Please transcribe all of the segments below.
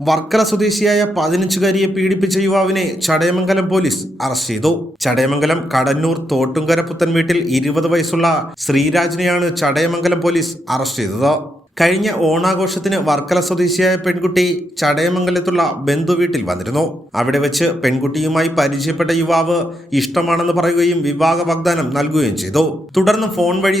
വർക്കല സ്വദേശിയായ പതിനഞ്ചുകാരിയെ പീഡിപ്പിച്ച യുവാവിനെ ചടയമംഗലം പോലീസ് അറസ്റ്റ് ചെയ്തു. ചടയമംഗലം കടന്നൂർ തോട്ടുംകര പുത്തൻ വീട്ടിൽ ഇരുപത് വയസ്സുള്ള ശ്രീരാജിനെയാണ് ചടയമംഗലം പോലീസ് അറസ്റ്റ് ചെയ്തത്. കഴിഞ്ഞ ഓണാഘോഷത്തിന് വർക്കല സ്വദേശിയായ പെൺകുട്ടി ചടയമംഗലത്തുള്ള ബന്ധു വീട്ടിൽ വന്നിരുന്നു. അവിടെ വെച്ച് പെൺകുട്ടിയുമായി പരിചയപ്പെട്ട യുവാവ് ഇഷ്ടമാണെന്ന് പറയുകയും വിവാഹ വാഗ്ദാനം നൽകുകയും ചെയ്തു. തുടർന്ന് ഫോൺ വഴി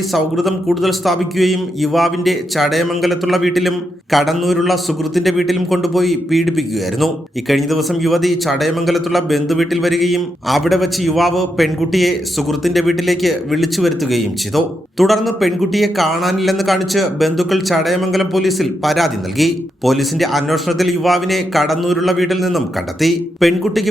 സൗഹൃദം കൂടുതൽ സ്ഥാപിക്കുകയും യുവാവിന്റെ ചടയമംഗലത്തുള്ള വീട്ടിലും കടന്നൂരുള്ള സുഹൃത്തിന്റെ വീട്ടിലും കൊണ്ടുപോയി പീഡിപ്പിക്കുകയായിരുന്നു. ഇക്കഴിഞ്ഞ ദിവസം യുവതി ചടയമംഗലത്തുള്ള ബന്ധു വീട്ടിൽ വരികയും അവിടെ വെച്ച് യുവാവ് പെൺകുട്ടിയെ സുഹൃത്തിന്റെ വീട്ടിലേക്ക് വിളിച്ചു വരുത്തുകയും ചെയ്തു. തുടർന്ന് പെൺകുട്ടിയെ കാണാനില്ലെന്ന് കാണിച്ച് ബന്ധുക്കൾ ചടയമംഗലം പോലീസിൽ പരാതി നൽകി. പോലീസിന്റെ അന്വേഷണത്തിൽ യുവാവിനെ കടന്നൂരുള്ള വീട്ടിൽ നിന്നും കണ്ടെത്തി. പെൺകുട്ടിക്ക്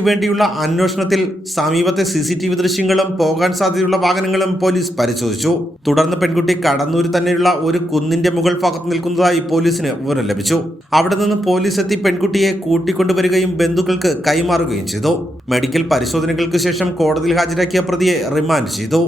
വേണ്ടിയുള്ള അന്വേഷണത്തിൽ സമീപത്തെ സി സി ടി വി ദൃശ്യങ്ങളും പോകാൻ സാധ്യതയുള്ള വാഹനങ്ങളും പോലീസ് പരിശോധിച്ചു. തുടർന്ന് പെൺകുട്ടി കടന്നൂരിൽ തന്നെയുള്ള ഒരു കുന്നിന്റെ മുകൾ ഭാഗത്ത് നിൽക്കുന്നതായി പോലീസിന് വിവരം ലഭിച്ചു. അവിടെ നിന്ന് പോലീസ് എത്തി പെൺകുട്ടിയെ കൂട്ടിക്കൊണ്ടുവരികയും ബന്ധുക്കൾക്ക് കൈമാറുകയും ചെയ്തു. മെഡിക്കൽ പരിശോധനകൾക്ക് ശേഷം കോടതിയിൽ ഹാജരാക്കിയ പ്രതിയെ റിമാൻഡ് ചെയ്തു.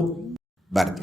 ഭരത്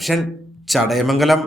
ചടയമംഗലം.